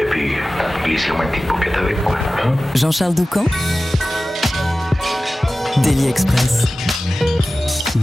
Et puis, glissez-moi une petite paupiette avec, quoi. Jean-Charles Doucan Daily Express.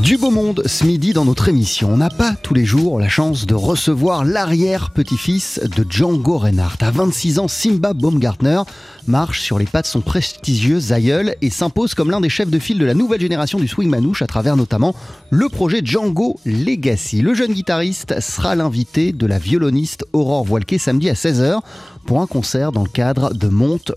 Du beau monde ce midi dans notre émission. On n'a pas tous les jours la chance de recevoir l'arrière-petit-fils de Django Reinhardt. À 26 ans, Simba Baumgartner marche sur les pas de son prestigieux aïeul et s'impose comme l'un des chefs de file de la nouvelle génération du swing manouche à travers notamment le projet Django Legacy. Le jeune guitariste sera l'invité de la violoniste Aurore Voilquet samedi à 16h pour un concert dans le cadre de Monte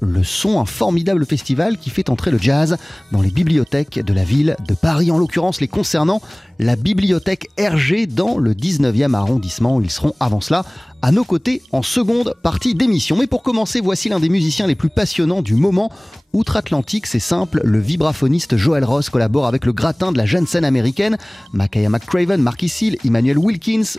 le Son, un formidable festival qui fait entrer le jazz dans les bibliothèques de la ville de Paris, en l'occurrence les concernant la bibliothèque RG dans le 19e arrondissement ils seront avant cela à nos côtés en seconde partie d'émission. Mais pour commencer, voici l'un des musiciens les plus passionnants du moment. Outre-Atlantique, c'est simple, le vibraphoniste Joel Ross collabore avec le gratin de la jeune scène américaine, Makaya McCraven, Marky Seal, Emmanuel Wilkins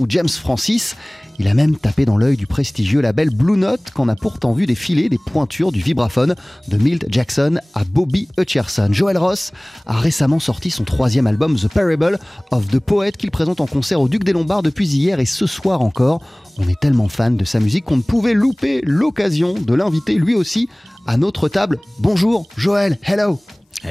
ou James Francis. Il a même tapé dans l'œil du prestigieux label Blue Note qu'on a pourtant vu défiler des pointures du vibraphone de Milt Jackson à Bobby Hutcherson. Joel Ross a récemment sorti son troisième album The Parable of the Poet qu'il présente en concert au Duc des Lombards depuis hier et ce soir encore. On est tellement fan de sa musique qu'on ne pouvait louper l'occasion de l'inviter lui aussi à notre table. Bonjour Joël, hello. How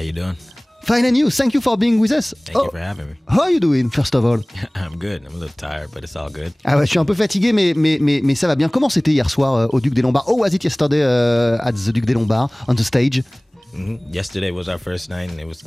you doing? Fine and you, thank you for being with us. Thank you for having me. How are you doing first of all? I'm good. I'm a little tired, but it's all good. Ah ouais, je suis un peu fatigué, mais, mais, mais, mais ça va bien. Comment c'était hier soir euh, au Duc des Lombards? Oh, was it yesterday uh, at the Duc des Lombards on the stage? hmm Yesterday was our first night, and it was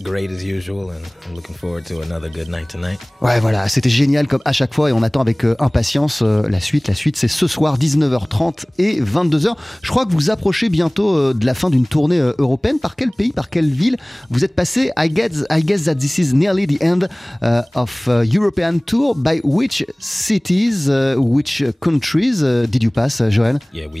great as usual. And I'm looking forward to another good night tonight. Ouais, voilà, c'était génial comme à chaque fois et on attend avec euh, impatience euh, la suite. La suite, c'est ce soir 19h30 et 22h. Je crois que vous approchez bientôt euh, de la fin d'une tournée européenne. Par quel pays, par quelle ville vous êtes passé? I guess, I guess that this is nearly the end uh, of uh, European tour. By which cities, uh, which countries did you pass, Joël Yeah, we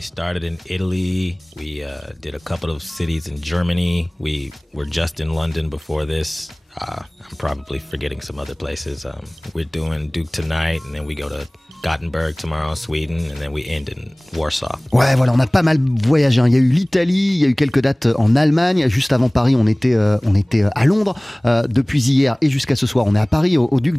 started in Italy. We uh, did a couple of cities in Germany. We were just in London before this. Uh, I'm probably forgetting some other places. Um, we're doing Duke tonight, and then we go to Gothenburg tomorrow, Sweden, and then we end in Warsaw. Ouais, voilà, on a pas mal voyagé. hein. Il y a eu l'Italie, il y a eu quelques dates en Allemagne. Juste avant Paris, on était, euh, on était euh, à Londres. Euh, depuis hier et jusqu'à ce soir, on est à Paris, au, au Duc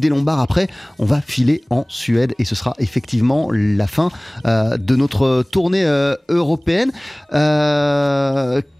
des Lombards. Après, on va filer en Suède et ce sera effectivement la fin euh, de notre tournée euh, européenne.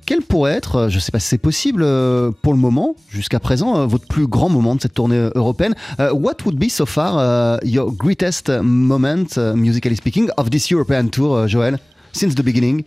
Euh, quel pourrait être, je ne sais pas si c'est possible euh, pour le moment, jusqu'à présent, euh, votre plus grand moment de cette tournée euh, européenne Euh, What would be so far uh, your greatest moment, musically speaking, of this European tour, Joël, since the beginning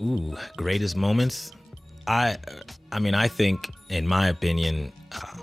Ooh, greatest moments? I, I mean, I think, in my opinion, um,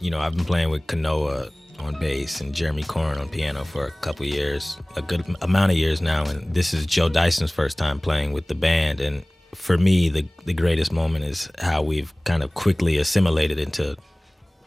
you know, I've been playing with Kanoa on bass and Jeremy Corn on piano for a couple years, a good amount of years now, and this is Joe Dyson's first time playing with the band. And for me, the the greatest moment is how we've kind of quickly assimilated into.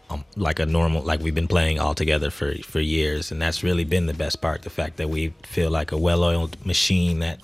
Um, like a normal, like we've been playing all together for for years, and that's really been the best part. The fact that we feel like a well-oiled machine that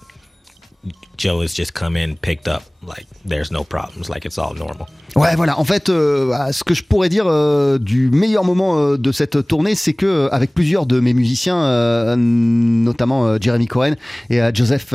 Joe has just come in, picked up. Like there's no problems. Like it's all normal. Ouais, voilà. En fait, euh, ce que je pourrais dire euh, du meilleur moment euh, de cette tournée, c'est que avec plusieurs de mes musiciens, notamment Jeremy Cohen et Joseph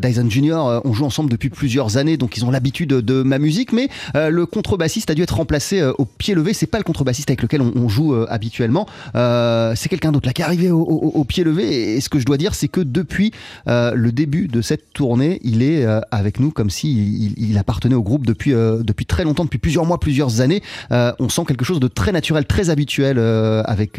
Dyson Jr., on joue ensemble depuis plusieurs années, donc ils ont l'habitude de ma musique. Mais le contrebassiste a dû être remplacé au pied levé. C'est pas le contrebassiste avec lequel on, joue habituellement. C'est quelqu'un d'autre là qui est arrivé au, pied levé. Et ce que je dois dire, c'est que depuis le début de cette tournée, il est euh, avec nous comme si il, appartenait au groupe depuis euh, depuis très longtemps, depuis plusieurs mois, plusieurs années. Euh, on sent quelque chose de très naturel, très habituel avec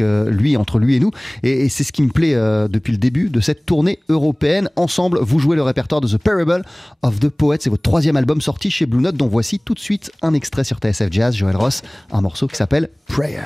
lui, entre lui et nous. Et, et c'est ce qui me plaît depuis le début de cette tournée européenne. Ensemble, vous jouez le répertoire de The Parable of the Poet. C'est votre troisième album sorti chez Blue Note, dont voici tout de suite un extrait sur TSF Jazz, Joel Ross, un morceau qui s'appelle Prayer.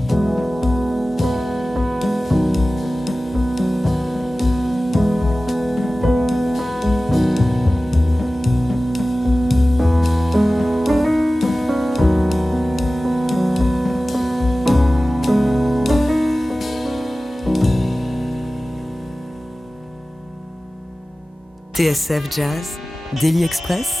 TSF Jazz, Daily Express,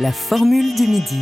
la formule du midi.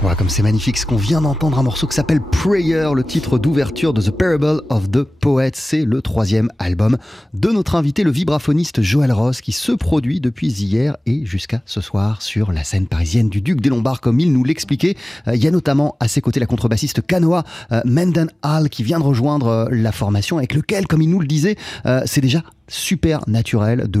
Voilà, comme c'est magnifique ce qu'on vient d'entendre, un morceau qui s'appelle Prayer, le titre d'ouverture de The Parable of the Poet. C'est le troisième album de notre invité, le vibraphoniste Joël Ross, qui se produit depuis hier et jusqu'à ce soir sur la scène parisienne du Duc des Lombards, comme il nous l'expliquait. Euh, il y a notamment à ses côtés la contrebassiste Canoa euh, Menden Hall qui vient de rejoindre euh, la formation, avec lequel, comme il nous le disait, c'est déjà super naturel de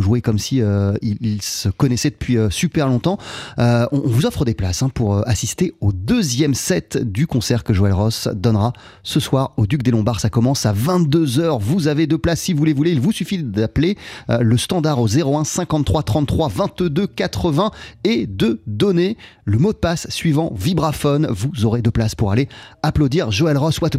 jouer comme si euh, il, se connaissait depuis euh, super longtemps. Euh, on, vous offre des places hein, pour assister au deuxième set du concert que Joël Ross donnera ce soir au Duc des Lombards. Ça commence à 22h. Vous avez deux places si vous les voulez. Il vous suffit d'appeler le standard au 01 53 33 22 80 et de donner le mot de passe suivant vibraphone. Vous aurez deux places pour aller applaudir Joël Ross. What a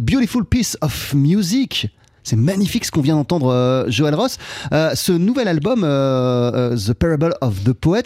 beautiful piece of music! C'est magnifique ce qu'on vient d'entendre, euh, Joël Ross. Euh, ce nouvel album, euh, The Parable of the Poet,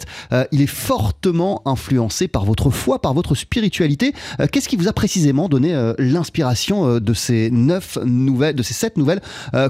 il est fortement influencé par votre foi, par votre spiritualité. Qu'est-ce qui vous a précisément donné l'inspiration de ces neuf nouvelles, de ces sept nouvelles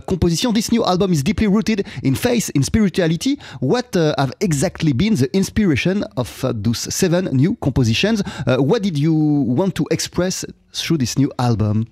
compositions? This new album is deeply rooted in faith, in spirituality. What have exactly been the inspiration of those seven new compositions? what did you want to express through this new album?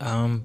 Um,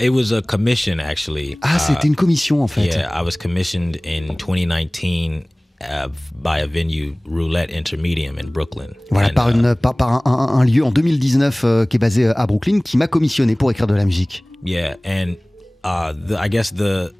It was a commission actually. Ah, c'était une commission en fait. Yeah, I was commissioned in 2019 uh, by a venue Roulette Intermedium in Brooklyn. Voilà, And, par, uh, une, par, par un, un, un, lieu en 2019 euh, qui est basé à Brooklyn qui m'a commissionné pour écrire de la musique. Yeah, and uh, the, I guess the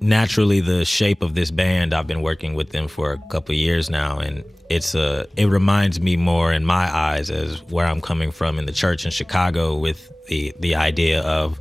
naturally the shape of this band, I've been working with them for a couple years now, and it's a it reminds me more in my eyes as where I'm coming from in the church in Chicago with the the idea of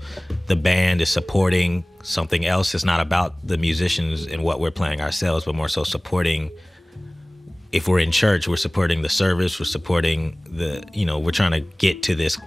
the band is supporting something else. It's not about the musicians and what we're playing ourselves, but more so supporting. If we're in church, we're supporting the service. We're supporting the you know we're trying to get to this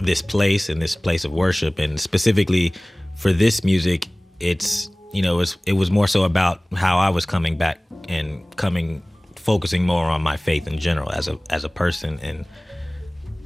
this place and this place of worship, and specifically for this music, it's you know it was, it was more so about how I was coming back and coming focusing more on my faith in general as a as a person and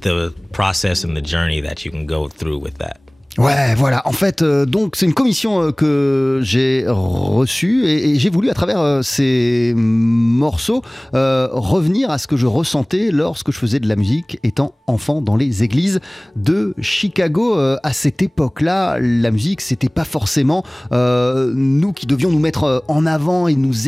the process and the journey that you can go through with that. Ouais, voilà. En fait, euh, donc c'est une commission euh, que j'ai reçue et, j'ai voulu à travers euh, ces morceaux revenir à ce que je ressentais lorsque je faisais de la musique étant enfant dans les églises de Chicago. À cette époque-là, la musique, c'était pas forcément nous qui devions nous mettre en avant et nous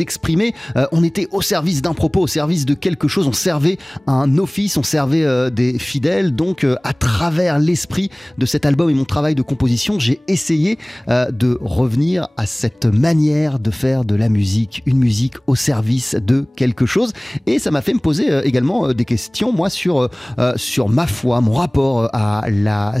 exprimer. on était au service d'un propos, au service de quelque chose. On servait un office, on servait des fidèles. Donc, à travers l'esprit de cet album et mon travail de composition, j'ai essayé euh, de revenir à cette manière de faire de la musique, une musique au service de quelque chose. Et ça m'a fait me poser euh, également euh, des questions, moi, sur, sur ma foi, mon rapport à la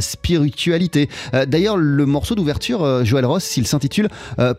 spiritualité. D'ailleurs, le morceau d'ouverture, Joël Ross, il s'intitule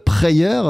Prayer.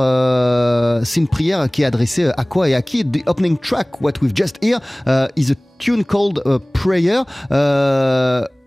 C'est une prière qui est adressée à quoi et à qui? The opening track, What We've Just Heard, is a tune called Prayer.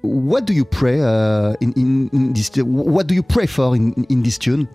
What do you pray uh, in, in, in, this? What do you pray for in, in this tune?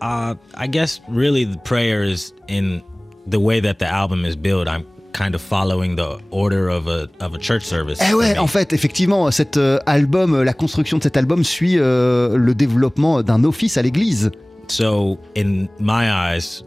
Uh, I guess really the prayer is in the way that the album is built. I'm kind of following the order of a, of a church service. Eh ouais, en fait, effectivement, cet euh, album, la construction de cet album suit euh, le développement d'un office à l'église. So, in my eyes,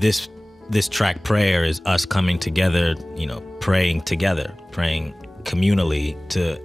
this this track prayer is us coming together, you know, praying together, praying communally to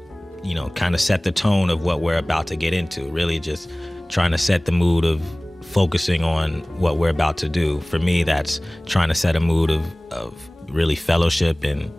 you know, kind of set the tone of what we're about to get into. Really just trying to set the mood of focusing on what we're about to do. For me, that's trying to set a mood of, of really fellowship and,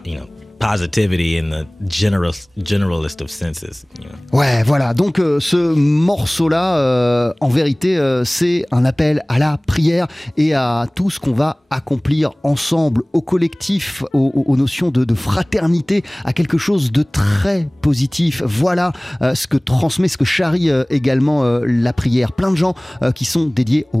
you know, positivity in the general, generalist of senses. You know. Ouais, voilà. Donc euh, ce morceau-là, euh, en vérité, euh, c'est un appel à la prière et à tout ce qu'on va accomplir ensemble, au collectif, aux, aux notions de, de, fraternité, à quelque chose de très positif. Voilà euh, ce que transmet, ce que charrie euh, également euh, la prière. Plein de gens qui sont dédiés au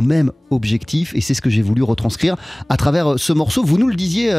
même objectif et c'est ce que j'ai voulu retranscrire à travers ce morceau. Vous nous le disiez,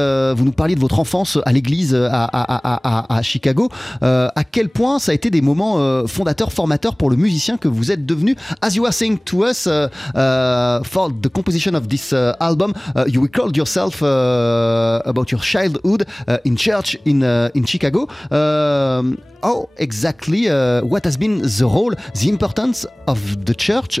vous nous parliez de votre enfance à l'église à, Chicago. Euh, à quel point ça a été des moments euh, fondateurs, formateurs pour le musicien que vous êtes devenu. As you are saying to us uh, uh, for the composition of this uh, album, you recalled yourself about your childhood in church in in Chicago. Um, how exactly? what has been the role, the importance of the church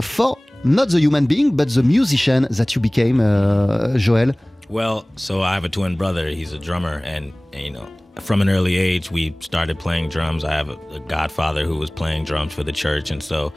for not the human being, but the musician that you became, uh, Joel? Well, so I have a twin brother. He's a drummer, and, and you know, from an early age, we started playing drums. I have a, a godfather who was playing drums for the church, and so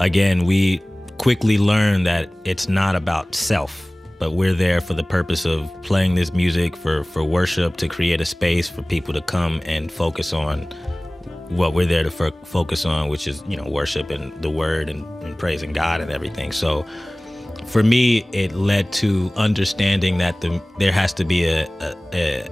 again, we quickly learned that it's not about self but we're there for the purpose of playing this music for for worship to create a space for people to come and focus on what we're there to f- focus on which is you know worship and the word and, and praising god and everything so for me it led to understanding that the, there has to be a, a, a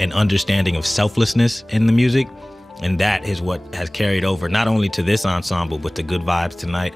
an understanding of selflessness in the music. And that is what has carried over not only to this ensemble but to good vibes tonight.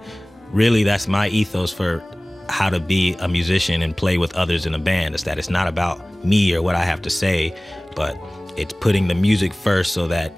Really that's my ethos for how to be a musician and play with others in a band is that it's not about me or what I have to say, but it's putting the music first so that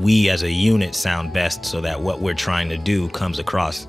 we as a unit sound best so that what we're trying to do comes across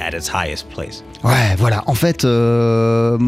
at its highest place. Ouais, voilà. En fait, euh,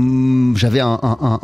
j'avais un, un,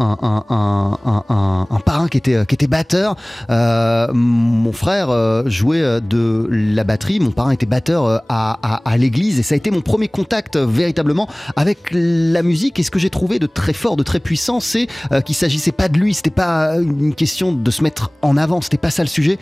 un, un, parrain qui était, qui était batteur. Euh, mon frère euh, jouait de la batterie. Mon parrain était batteur à, l'église. Et ça a été mon premier contact véritablement avec la musique. Et ce que j'ai trouvé de très fort, de très puissant, c'est qu'il s'agissait pas de lui. C'était pas une question de se mettre en avant. C'était pas ça le sujet.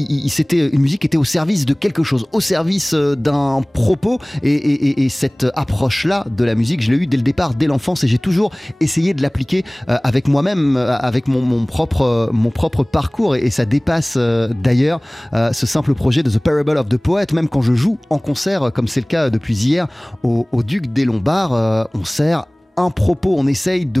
C'était une musique qui était au service de quelque chose, au service d'un propos. Et, et, et cette approche-là de la musique, je l'ai eu dès le départ, dès l'enfance, et j'ai toujours essayé de l'appliquer euh, avec moi-même, euh, avec mon, propre, euh, mon propre parcours, et, ça dépasse d'ailleurs ce simple projet de The Parable of the Poet. Même quand je joue en concert, comme c'est le cas depuis hier, au, au Duc des Lombards, on sert un propos. On essaye de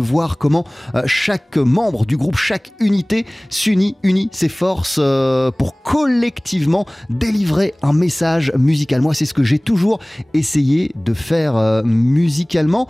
voir comment euh, chaque membre du groupe, chaque unité s'unit, unit ses forces euh, pour collectivement délivrer un message musical. Moi, c'est ce que j'ai toujours essayé de faire euh, musicalement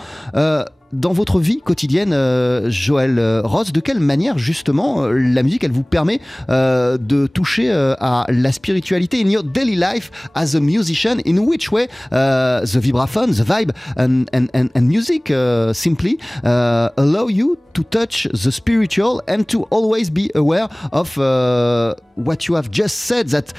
dans votre vie quotidienne, euh, Joël euh, Ross, de quelle manière justement euh, la musique elle vous permet de toucher à la spiritualité in your daily life as a musician? In which way the vibraphone, the vibe, and and and, and music simply allow you to touch the spiritual and to always be aware of what you have just said that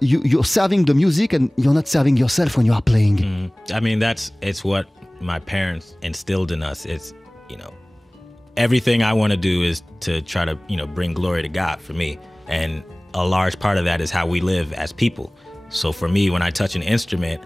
you, you're serving the music and you're not serving yourself when you are playing. Mm. I mean, that's it's what my parents instilled in us it's you know everything i want to do is to try to you know bring glory to god for me. And a large part of that is how we live as people. So for me when i touch an instrument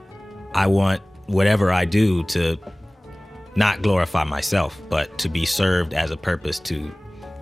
i want whatever i do to not glorify myself but to be served as a purpose to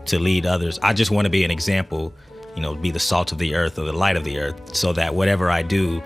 to lead others. I just want to be an example you know be the salt of the earth or the light of the earth so that whatever i do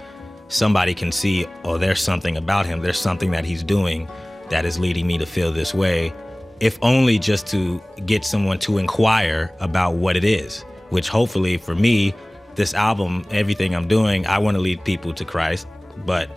somebody can see, oh, there's something about him, there's something that he's doing that is leading me to feel this way, if only just to get someone to inquire about what it is, which hopefully for me, this album, everything I'm doing, I want to lead people to Christ, but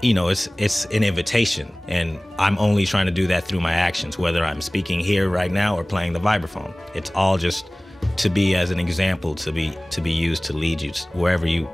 you know, it's it's an invitation and I'm only trying to do that through my actions, whether I'm speaking here right now or playing the vibraphone. It's all just to be as an example to be to be used to lead you wherever you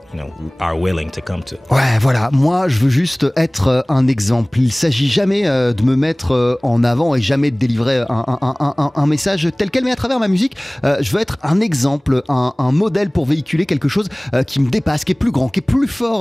are willing to come to. Ouais, voilà. Moi, je veux juste être euh, un exemple. Il s'agit jamais euh, de me mettre euh, en avant et jamais de délivrer un, message tel quel, mais à travers ma musique, je veux être un exemple, un, modèle pour véhiculer quelque chose qui me dépasse, qui est plus grand, qui est plus fort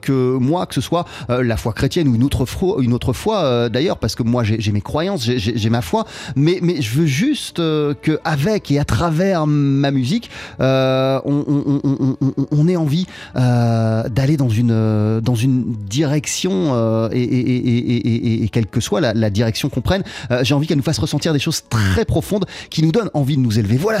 que moi, que ce soit la foi chrétienne ou une autre foi, une autre foi d'ailleurs, parce que moi j'ai mes croyances, j'ai ma foi, mais mais je veux juste que avec et à travers ma musique, euh, on, ait envie euh, d'aller dans une, direction euh, et, quelle que soit la, direction qu'on prenne, j'ai envie qu'elle nous fasse ressentir des choses très profondes qui nous donnent envie de nous élever. Voilà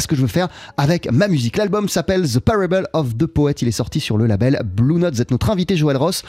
ce que je veux faire avec ma musique. L'album s'appelle The Parable of the Poet. Il est sorti sur le label Blue Note. Vous êtes notre invité Joël Ross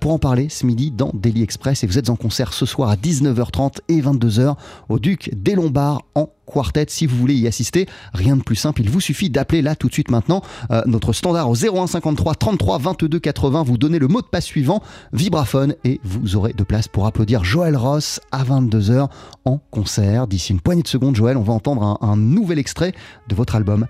pour en parler ce midi dans Daily Express et vous êtes en concert ce soir à 19h30 et 22h au Duc des Lombards en quartet. Si vous voulez y assister, rien de plus simple, il vous suffit d'appeler là tout de suite maintenant euh, notre standard au 01 53 33 22 80. Vous donnez le mot de passe suivant, vibraphone, et vous aurez de place pour applaudir Joël Ross à 22h en concert. D'ici une poignée de secondes, Joël, on va entendre un, un nouvel extrait de votre album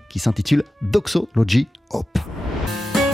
qui s'intitule Doxology Hope.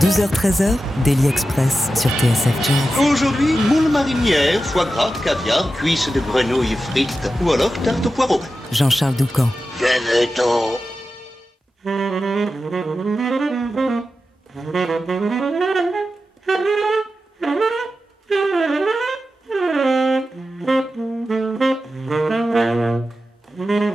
12h-13h, Daily Express sur TSF Jazz. Aujourd'hui, moule marinière, foie gras, caviar, cuisses de grenouille frites ou alors tarte au poireau. Jean-Charles Doucan. Venez-t'en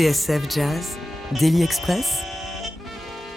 TSF Jazz, Daily Express,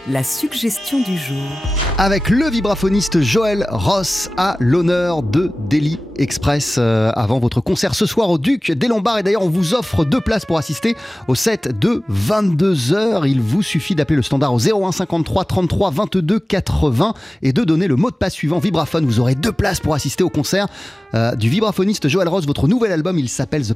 la suggestion du jour. Avec le vibraphoniste Joël Ross à l'honneur de Daily Express euh, avant votre concert ce soir au Duc des Lombards. Et d'ailleurs, on vous offre deux places pour assister au set de 22h. Il vous suffit d'appeler le standard au 01 53 33 22 80 et de donner le mot de passe suivant vibraphone. Vous aurez deux places pour assister au concert euh, du vibraphoniste Joël Ross. Votre nouvel album, il s'appelle The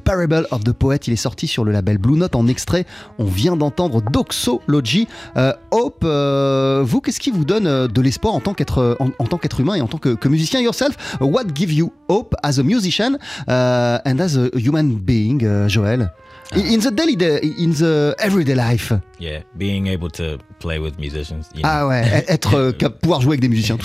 Parable of the Poet. Il est sorti sur le label Blue Note en extrait. On vient d'entendre Doxology. Euh, Hope, euh, vous, qu'est-ce qui vous donne de l'espoir en tant qu'être en, en tant qu'être humain et en tant que, que musicien yourself What give you hope as a musician uh, and as a human being, uh, Joël? In the daily, day, in the everyday life. Yeah, being able to play with musicians. You know, Ah ouais, être euh, pouvoir jouer avec des musiciens, tout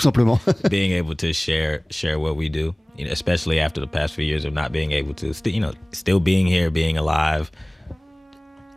simplement. being able to share share what we do, you know, especially after the past few years of not being able to, you know, still being here, being alive.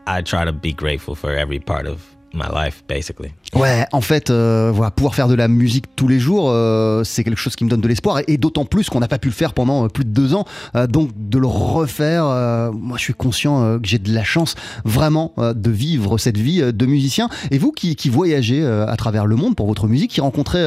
I try to be grateful for every part of my life, basically. Ouais, en fait, euh, voilà, pouvoir faire de la musique tous les jours, euh, c'est quelque chose qui me donne de l'espoir, et, d'autant plus qu'on n'a pas pu le faire pendant euh, plus de deux ans. Donc de le refaire, moi je suis conscient que j'ai de la chance vraiment de vivre cette vie de musicien. Et vous qui, voyagez à travers le monde pour votre musique, qui rencontrez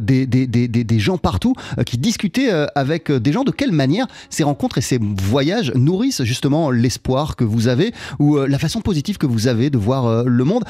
des, gens partout, qui discutez avec des gens, de quelle manière ces rencontres et ces voyages nourrissent justement l'espoir que vous avez ou la façon positive que vous avez de voir le monde.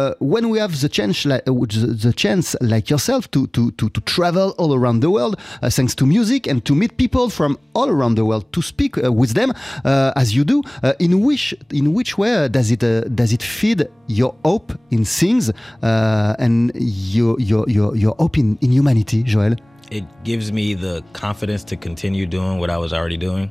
Uh, when we have the chance, like, uh, the, chance like yourself to, to, to, to travel all around the world, uh, thanks to music and to meet people from all around the world, to speak uh, with them uh, as you do, uh, in which in which way does it does it feed your hope in things and your your your, your hope in, in humanity, Joël? It gives me the confidence to continue doing what I was already doing.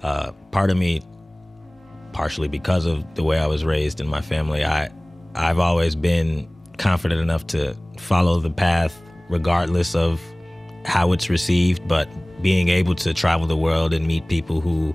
Part of me, partially because of the way I was raised in my family, I I've always been confident enough to follow the path regardless of how it's received, but being able to travel the world and meet people who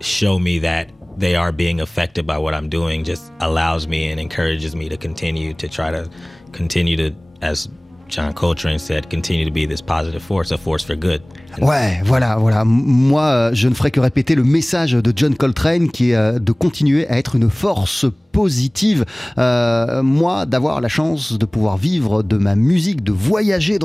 show me that they are being affected by what I'm doing just allows me and encourages me to continue to try to continue to, as John Coltrane said, continue to be this positive force, a force for good. Ouais, voilà, voilà. Moi, euh, je ne ferai que répéter le message de John Coltrane qui est euh, de continuer à être une force positive. Euh, moi, d'avoir la chance de pouvoir vivre de ma musique, de voyager, de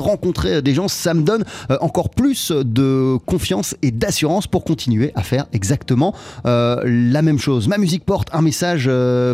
rencontrer des gens, ça me donne encore plus de confiance et d'assurance pour continuer à faire exactement la même chose. Ma musique porte un message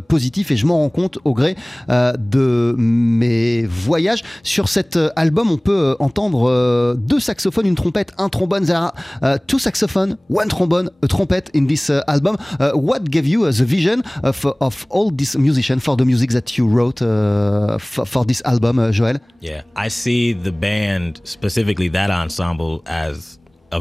positif et je m'en rends compte au gré de mes voyages. Sur cet album, on peut entendre deux saxophones, une trompette, trombone. There are uh, two saxophones, one trombone, a trumpet in this uh, album. Uh, what gave you uh, the vision of, of all these musicians for the music that you wrote uh, for, this album, uh, Joël? Yeah, I see the band, specifically that ensemble, as a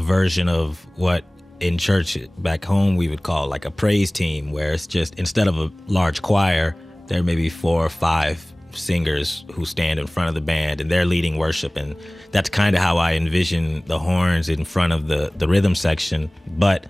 version of what in church back home we would call like a praise team, where it's just instead of a large choir, there may be four or five singers who stand in front of the band and they're leading worship and that's kind of how I envision the horns in front of the the rhythm section but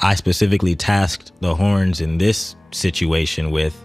I specifically tasked the horns in this situation with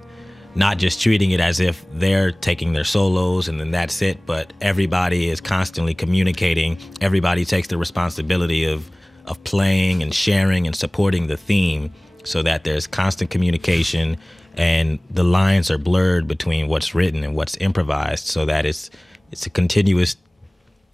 not just treating it as if they're taking their solos and then that's it, but everybody is constantly communicating. Everybody takes the responsibility of of playing and sharing and supporting the theme so that there's constant communication and the lines are blurred between what's written and what's improvised so that it's it's a continuous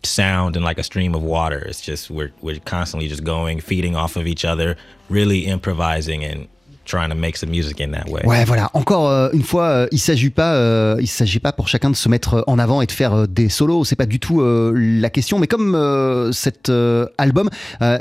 sound and like a stream of water. It's just we're we're constantly just going, feeding off of each other, really improvising and trying to make some music in that way. Ouais, voilà. Encore euh, une fois, euh, il s'agit pas, euh, il s'agit pas pour chacun de se mettre en avant et de faire des solos. C'est pas du tout la question. Mais comme cet album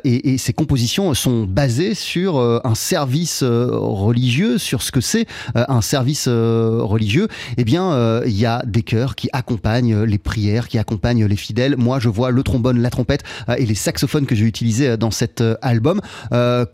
et, ses compositions sont basées sur un service religieux, sur ce que c'est un service religieux, eh bien, il y a des chœurs qui accompagnent les prières, qui accompagnent les fidèles. Moi, je vois le trombone, la trompette et les saxophones que j'ai utilisés dans cet album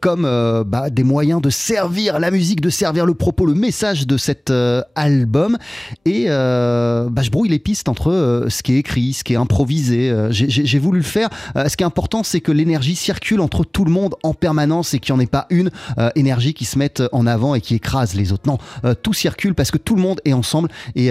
comme bah, des moyens de servir la musique, de servir le propos, le message de cet euh, album. Et euh, bah, je brouille les pistes entre euh, ce qui est écrit, ce qui est improvisé. J'ai- voulu le faire. Ce qui est important, c'est que l'énergie circule entre tout le monde en permanence et qu'il n'y en ait pas une énergie qui se mette en avant et qui écrase les autres. Non, tout circule parce que tout le monde est ensemble et,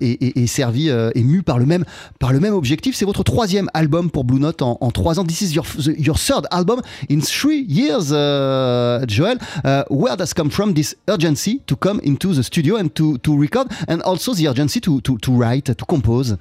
et, servi, et mu par le même, par le même objectif. C'est votre troisième album pour Blue Note en, trois ans. This is your, your third album in three years, Joel. Where does come from this urgency to come into the studio and to, to record, and also the urgency to, to, to write, to compose?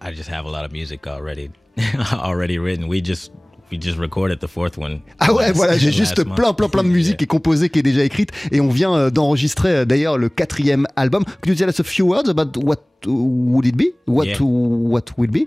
I just have a lot of music already already written. We just we just recorded the fourth one. Ah ouais, last- voilà, j'ai juste month. plein, plein, plein de musique qui est composée, qui est déjà écrite, et on vient euh, d'enregistrer euh, d'ailleurs le quatrième album. Could you tell us a few words about what would it be? What Yeah. what will it be?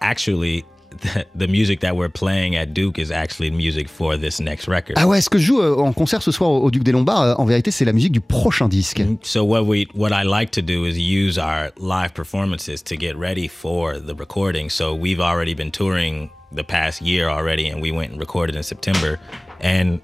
Actually, the, the music that we're playing at Duke is actually music for this next record. Ah ouais, ce que je joue euh, en concert ce soir au, Duc des Lombards, euh, en vérité, c'est la musique du prochain disque. So what we what I like to do is use our live performances to get ready for the recording. So we've already been touring the past year already and we went and recorded in September and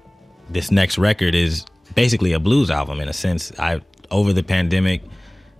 this next record is basically a blues album in a sense. I over the pandemic,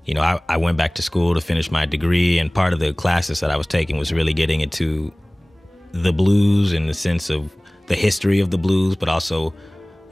you know, I, I went back to school to finish my degree and part of the classes that I was taking was really getting into the blues in the sense of the history of the blues, but also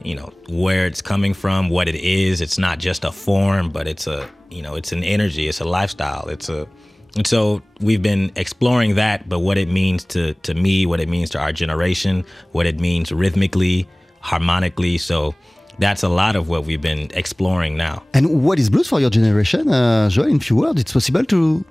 you know where it's coming from, what it is. It's not just a form, but it's a you know it's an energy, it's a lifestyle, it's a and so we've been exploring that, but what it means to to me, what it means to our generation, what it means rhythmically, harmonically. So that's a lot of what we've been exploring now. And what is blues for your generation, uh, Joel? In few words, it's possible to.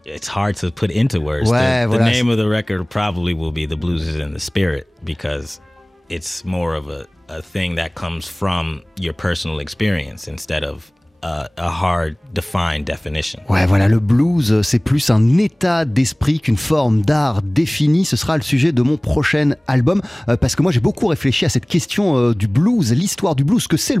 It's hard to put into words. Ouais, the, the voilà. name of the record probably will be "The Blues Is in the Spirit" because it's more of a, a thing that comes from your personal experience instead of a, hard defined definition. Ouais, voilà, le blues, euh, c'est plus un état d'esprit qu'une forme d'art définie. Ce sera le sujet de mon prochain album, euh, parce que moi j'ai beaucoup réfléchi à cette question euh, du blues, l'histoire du blues, ce que c'est le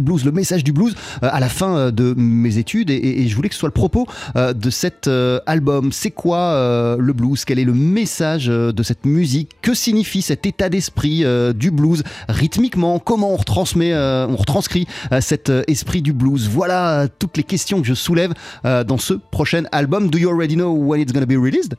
blues, le message du blues, à la fin de mes études, et, je voulais que ce soit le propos de cet album. C'est quoi le blues? Quel est le message de cette musique? Que signifie cet état d'esprit du blues? Rythmiquement Comment on retransmet, on retranscrit cet esprit du blues? Voilà toutes les questions que je soulève euh, dans ce prochain album. Do you already know when it's gonna be released?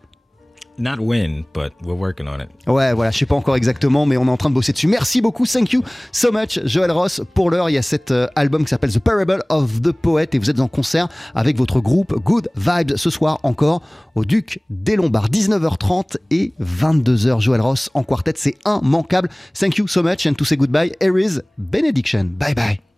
Not when, but we're working on it. Ouais, voilà, je sais pas encore exactement, mais on est en train de bosser dessus. Merci beaucoup, thank you so much, Joël Ross. Pour l'heure, il y a cet euh, album qui s'appelle The Parable of the Poet et vous êtes en concert avec votre groupe Good Vibes ce soir encore au Duc des Lombards, 19h30 et 22h. Joël Ross en quartet, c'est immanquable. Thank you so much and to say goodbye, here is Benediction. Bye bye.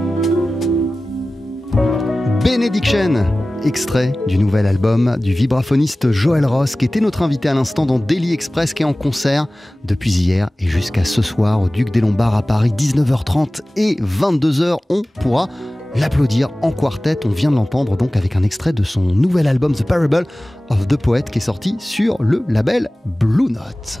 Benediction, extrait du nouvel album du vibraphoniste Joël Ross, qui était notre invité à l'instant dans Daily Express, qui est en concert depuis hier et jusqu'à ce soir au Duc des Lombards à Paris, 19h30 et 22h. On pourra l'applaudir en quartet. On vient de l'entendre donc avec un extrait de son nouvel album The Parable of the Poet qui est sorti sur le label Blue Note.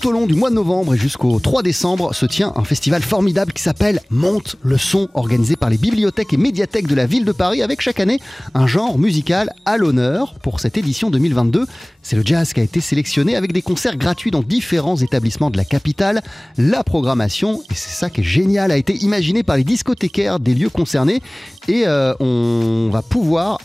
Tout au long du mois de novembre et jusqu'au 3 décembre se tient un festival formidable qui s'appelle Monte le son, organisé par les bibliothèques et médiathèques de la ville de Paris avec chaque année un genre musical à l'honneur. Pour cette édition 2022, c'est le jazz qui a été sélectionné avec des concerts gratuits dans différents établissements de la capitale. La programmation, et c'est ça qui est génial, a été imaginée par les discothécaires des lieux concernés et euh, on va pouvoir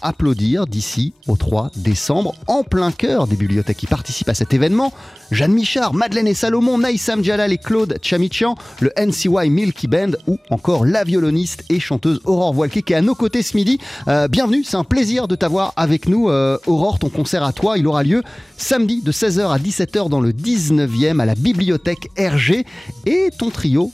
applaudir d'ici au 3 décembre en plein cœur des bibliothèques qui participent à cet événement. Jeanne Michard, Madeleine Salomon, Naïsam Jalal et Claude Chamichian, le NCY Milky Band ou encore la violoniste et chanteuse Aurore Voilquet qui est à nos côtés ce midi. Euh, bienvenue, c'est un plaisir de t'avoir avec nous. Euh, Aurore, ton concert à toi, il aura lieu samedi de 16h à 17h dans le 19e à la bibliothèque RG et ton trio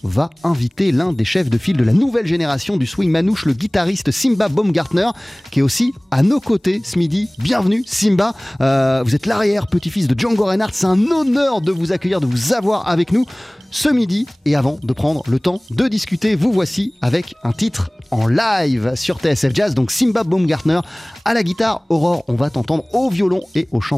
va inviter l'un des chefs de file de la nouvelle génération du swing manouche, le guitariste Simba Baumgartner qui est aussi à nos côtés ce midi. Bienvenue Simba, euh, vous êtes l'arrière petit-fils de Django Reinhardt, c'est un honneur de vous accueillir, de vous avoir avec nous ce midi. Et avant de prendre le temps de discuter, vous voici avec un titre en live sur TSF Jazz. Donc Simba Baumgartner à la guitare, Aurore, on va t'entendre au violon et au chant.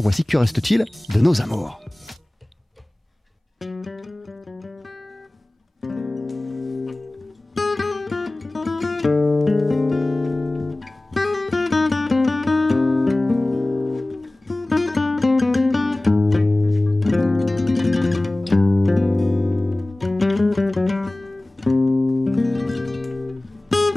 Voici que de nos amours.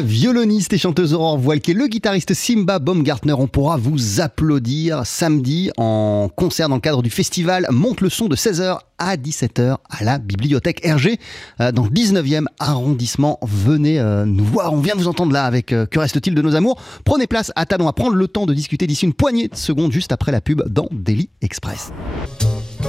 Violoniste et chanteuse Aurore Voilke, le guitariste Simba Baumgartner, on pourra vous applaudir samedi en concert dans le cadre du festival Monte le son de 16h à 17h à la bibliothèque Hergé euh, dans le 19e arrondissement. Venez euh, nous voir, on vient vous entendre là avec euh, Que reste-t-il de nos amours? Prenez place à Talon à prendre le temps de discuter d'ici une poignée de secondes juste après la pub dans Daily Express.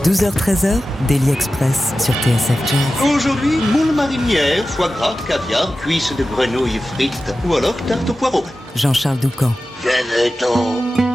12h-13h, Daily Express sur TSF Jazz. Aujourd'hui, moule marinière, foie gras, caviar, cuisses de grenouille frites ou alors tarte au poireau. Jean-Charles Doucan. Venez-t'en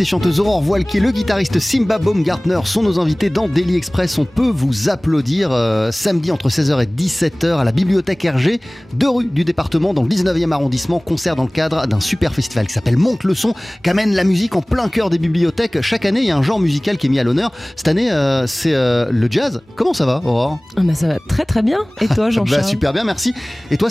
et chanteuse Aurore et le guitariste Simba Baumgartner sont nos invités dans Daily Express. On peut vous applaudir euh, samedi entre 16h et 17h à la bibliothèque Hergé, deux rues du département dans le 19e arrondissement. Concert dans le cadre d'un super festival qui s'appelle Monte le son, qui amène la musique en plein cœur des bibliothèques. Chaque année, il y a un genre musical qui est mis à l'honneur. Cette année, euh, c'est euh, le jazz. Comment ça va, Aurore? Ah bah ça va très très bien. Et toi, Bah, Jean-Charles Super bien, merci. Et toi,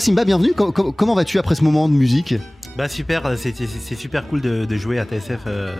Simba, bienvenue. Com- com- comment vas-tu après ce moment de musique? Bah super, c'est- c'est super cool de, de jouer à TSF. euh,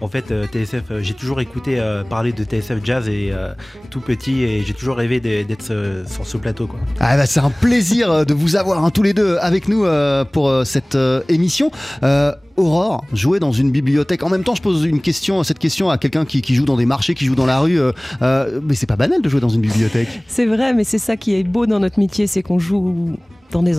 en fait, euh, TSF, euh, j'ai toujours écouté euh, parler de TSF Jazz et euh, tout petit et j'ai toujours rêvé d'être euh, sur ce plateau. Quoi. Ah bah, c'est un plaisir euh, de vous avoir hein, tous les deux avec nous euh, pour euh, cette euh, émission. Euh, Aurore, jouer dans une bibliothèque. En même temps, je pose une question, cette question à quelqu'un qui, qui joue dans des marchés, qui joue dans la rue. euh, euh, mais c'est pas banal de jouer dans une bibliothèque. C'est vrai, mais c'est ça qui est beau dans notre métier, c'est qu'on joue dans des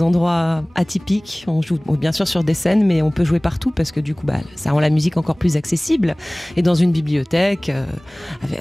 endroits atypiques. On joue bien sûr sur des scènes, mais on peut jouer partout parce que du coup, bah, ça rend la musique encore plus accessible. Et dans une bibliothèque, euh,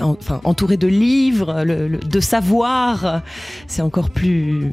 enfin, entourée de livres, de savoir, c'est encore plus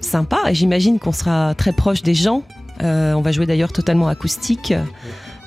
sympa. Et j'imagine qu'on sera très proche des gens. Euh, on va jouer d'ailleurs totalement acoustique.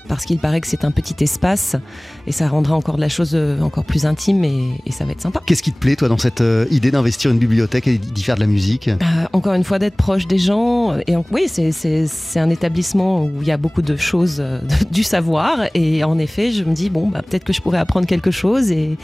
Parce qu'il paraît que c'est un petit espace et ça rendra encore de la chose euh, encore plus intime et- et ça va être sympa. Qu'est-ce qui te plaît, toi, dans cette euh, idée d'investir une bibliothèque et d'y faire de la musique? Euh, encore une fois, d'être proche des gens. Et en- oui, c'est- un établissement où il y a beaucoup de choses, euh, du savoir. Et en effet, je me dis, bon, bah, peut-être que je pourrais apprendre quelque chose et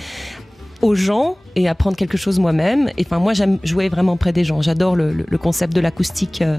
aux gens et apprendre quelque chose moi-même. Enfin, moi, j'aime jouer vraiment près des gens. J'adore le, concept de l'acoustique, euh,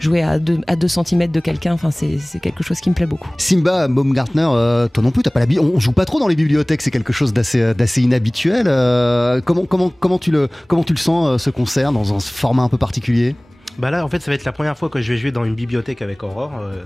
jouer à 2 à deux centimètres de quelqu'un. Enfin, c'est quelque chose qui me plaît beaucoup. Simba Baumgartner, euh, toi non plus, t'as pas l'habitude. On, joue pas trop dans les bibliothèques, c'est quelque chose d'assez euh, inhabituel. Euh, comment, comment, comment, tu le, comment tu le sens, ce concert, dans un format un peu particulier? Bah là, en fait, ça va être la première fois que je vais jouer dans une bibliothèque avec Aurore. euh,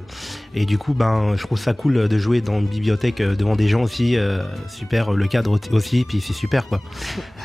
et du coup, ben, je trouve ça cool de jouer dans une bibliothèque euh, devant des gens aussi. euh, super, le cadre aussi, puis c'est super quoi.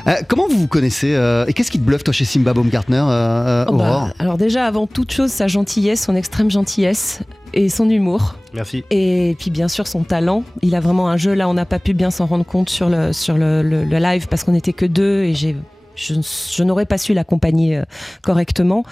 Euh, Comment vous vous connaissez euh, Et qu'est-ce qui te bluffe, toi, chez Simba Baumgartner, euh, euh, Oh, bah, Aurore? alors déjà, avant toute chose, sa gentillesse, son extrême gentillesse et son humour. Merci. Et puis bien sûr son talent. Il a vraiment un jeu. Là, on n'a pas pu bien s'en rendre compte sur le, sur le, le- le live parce qu'on n'était que deux et j'ai. Je, n'aurais pas su l'accompagner euh, correctement,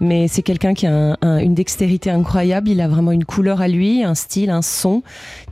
mais c'est quelqu'un qui a un- un- une dextérité incroyable. Il a vraiment une couleur à lui, un style, un son,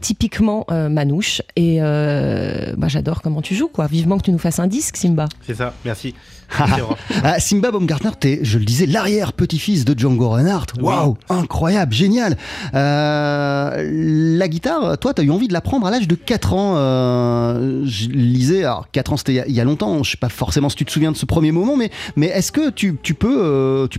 typiquement euh, manouche. Et euh, bah, j'adore comment tu joues, quoi. Vivement que tu nous fasses un disque, Simba. C'est ça, merci. Ah, Simba Baumgartner, t'es, je le disais, l'arrière-petit-fils de Django Reinhardt. Waouh, incroyable, génial. Euh, la guitare, toi, t'as eu envie de l'apprendre à l'âge de 4 ans. Euh, je lisais, alors 4 ans, c'était il y a- il y, a longtemps. Je sais pas forcément si tu te souviens de ce premier moment, mais, mais est-ce que tu, tu peux, euh, tu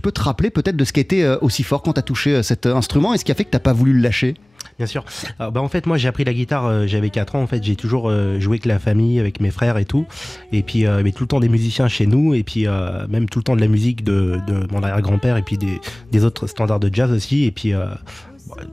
peux te rappeler peut-être de ce qui a été aussi fort quand t'as touché cet instrument et ce qui a fait que t'as pas voulu le lâcher? Bien sûr. Alors, bah, en fait, moi, j'ai appris la guitare, euh, j'avais 4 ans. En fait, j'ai toujours euh, joué avec la famille, avec mes frères et tout. Et puis, euh, avait tout le temps des musiciens chez nous. Et puis, euh, même tout le temps de la musique de, mon arrière-grand-père. Et puis, des, autres standards de jazz aussi. Et puis, bah,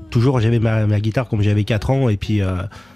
toujours, j'avais ma, guitare comme j'avais 4 ans. Et puis,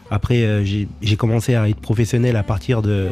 après, j'ai commencé à être professionnel à partir de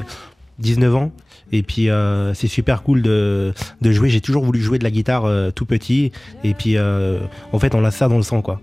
19 ans. Et puis c'est super cool de, jouer. J'ai toujours voulu jouer de la guitare tout petit. Et puis en fait, on a ça dans le sang, quoi.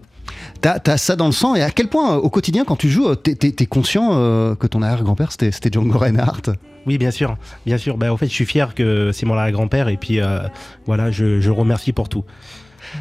T'as as ça dans le sang et à quel point au quotidien quand tu joues, t'es es, conscient euh, que ton arrière-grand-père c'était Django Reinhardt? Oui, bien sûr, bien sûr. Ben, en fait, je suis fier que c'est mon arrière-grand-père et puis euh, voilà, je, je remercie pour tout.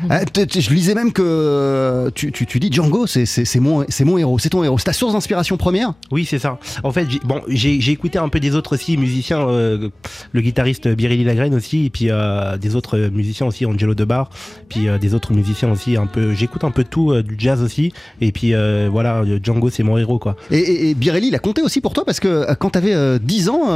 Ah, je lisais même que tu, tu, dis Django, c'est mon, mon héros, c'est ton héros. C'est ta source d'inspiration première? Oui, c'est ça. En fait, bon, j'ai écouté un peu des autres aussi musiciens, euh, le guitariste Biréli Lagraine aussi, et puis euh, des autres musiciens aussi, Angelo Debar, puis euh, des autres musiciens aussi, un peu. J'écoute un peu tout, du jazz aussi, et puis voilà, Django, c'est mon héros, quoi. Et, et, Birelli, il a compté aussi pour toi parce que quand t'avais 10 ans,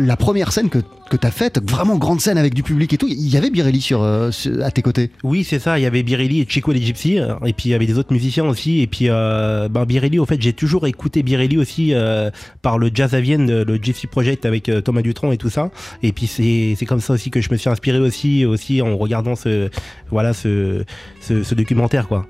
la première scène que, que t'as faite, vraiment grande scène avec du public et tout, il y avait Birelli sur, à tes côtés? Oui, c'est ça. Il y avait Birelli et Chico les Gypsy, euh, et puis il y avait des autres musiciens aussi. Et puis euh, ben, Birelli, au fait, j'ai toujours écouté Birelli aussi euh, par le Jazz à Vienne, le Gypsy Project avec Thomas Dutronc et tout ça. Et puis c'est comme ça aussi que je me suis inspiré aussi, aussi en regardant ce, voilà, ce, ce, documentaire. Quoi.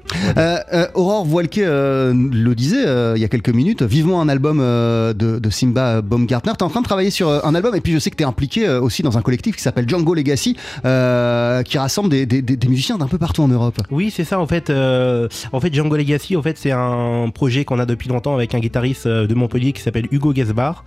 Aurore Voilke le disait il y a quelques minutes, vivement un album de, de, Simba Baumgartner. Tu es en train de travailler sur un album, et puis je sais que tu es impliqué aussi dans un collectif qui s'appelle Django Legacy, qui rassemble des, des, des musiciens d'un peu partout en Europe. Oui, c'est ça en fait. Euh, en fait, Django Legacy, en fait, c'est un projet qu'on a depuis longtemps avec un guitariste euh, de Montpellier qui s'appelle Hugo Gesbar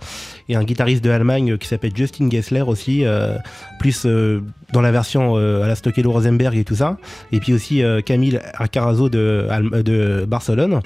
et un guitariste de Allemagne qui s'appelle Justin Gessler aussi, euh, plus dans la version à la Stockello Rosenberg et tout ça. Et puis aussi Camille Arcarazo de, de Barcelone.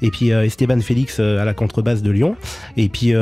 Et puis Esteban Félix à la contrebasse de Lyon. Et puis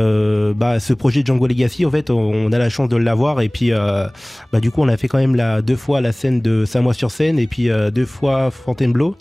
bah, ce projet Django Legacy, en fait, on a la chance de l'avoir. Et puis bah, du coup, on a fait quand même la, deux fois la scène de Saint-Mois-sur-Seine et puis euh, deux fois Fontainebleau.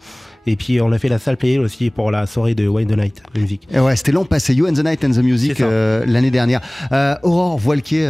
Et puis on a fait la salle payée aussi pour la soirée de Wine the Night, de musique. Et ouais, c'était l'an passé, You and the Night and the Music euh, l'année dernière. Euh, Aurore Voilquier,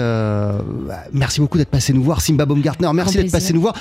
merci beaucoup d'être passé nous voir. Simba Baumgartner, merci d'être passé nous voir.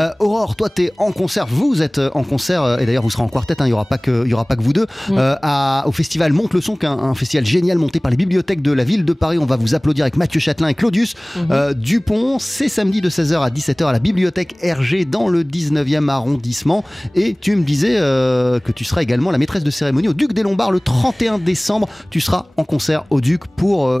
Aurore, toi tu es en concert, vous êtes en concert, et d'ailleurs vous serez en quartet, hein, il n'y aura, pas que, y aura pas que vous deux, à, au festival Monte le Son, qui est un, festival génial monté par les bibliothèques de la ville de Paris. On va vous applaudir avec Mathieu Châtelain et Claudius mhm. Dupont. C'est samedi de 16h à 17h à la bibliothèque Hergé dans le 19e arrondissement. Et tu me disais euh, que tu seras également la maîtresse de cérémonie au Duc des Lombards le 31 décembre. Tu seras en concert au Duc pour euh,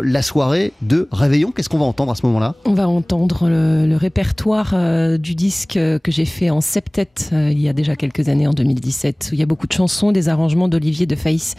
la soirée de Réveillon. Qu'est-ce qu'on va entendre à ce moment-là? On va entendre le, répertoire euh, du disque que j'ai fait en septet il y a déjà quelques années, en 2017, où il y a beaucoup de chansons, des arrangements d'Olivier de Faïs.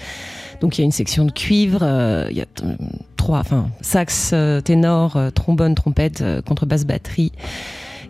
Donc il y a une section de cuivre, il y a trois, enfin sax, ténor, trombone, trompette, contrebasse, batterie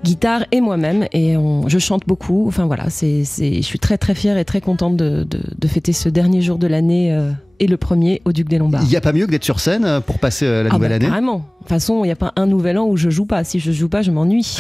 guitare et moi-même. Et je chante beaucoup. Enfin voilà, c'est, je suis très très fière et très contente de, de, fêter ce dernier jour de l'année euh, et le premier au Duc des Lombards. Il n'y a pas mieux que d'être sur scène euh, pour passer euh, la ah nouvelle bah, année Vraiment. De toute façon, il n'y a pas un nouvel an où je joue pas. Si je joue pas, je m'ennuie.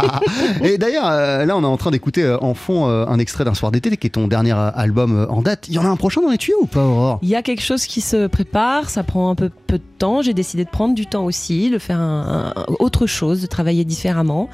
et d'ailleurs, là, on est en train d'écouter en fond un extrait d'un soir d'été qui est ton dernier album en date. Il y en a un prochain dans les tuyaux ou pas, Aurore? Il y a quelque chose qui se prépare. Ça prend un peu, peu de temps. J'ai décidé de prendre du temps aussi, de faire autre chose, de travailler différemment.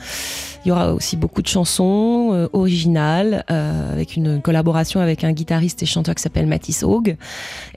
Il y aura aussi beaucoup de chansons euh, originales euh, avec une collaboration avec un guitariste et chanteur qui s'appelle Mathis Haug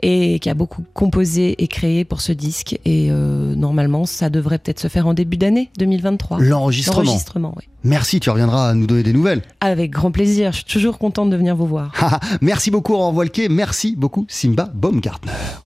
et qui a beaucoup composé et créé pour ce disque. Et euh, normalement, ça devrait peut-être se faire en début d'année 2023. L'enregistrement. L'enregistrement, oui. Merci, tu reviendras à nous donner des nouvelles. Avec grand plaisir, je suis toujours contente de venir vous voir. Merci beaucoup, Aurore Merci beaucoup, Simba Baumgartner.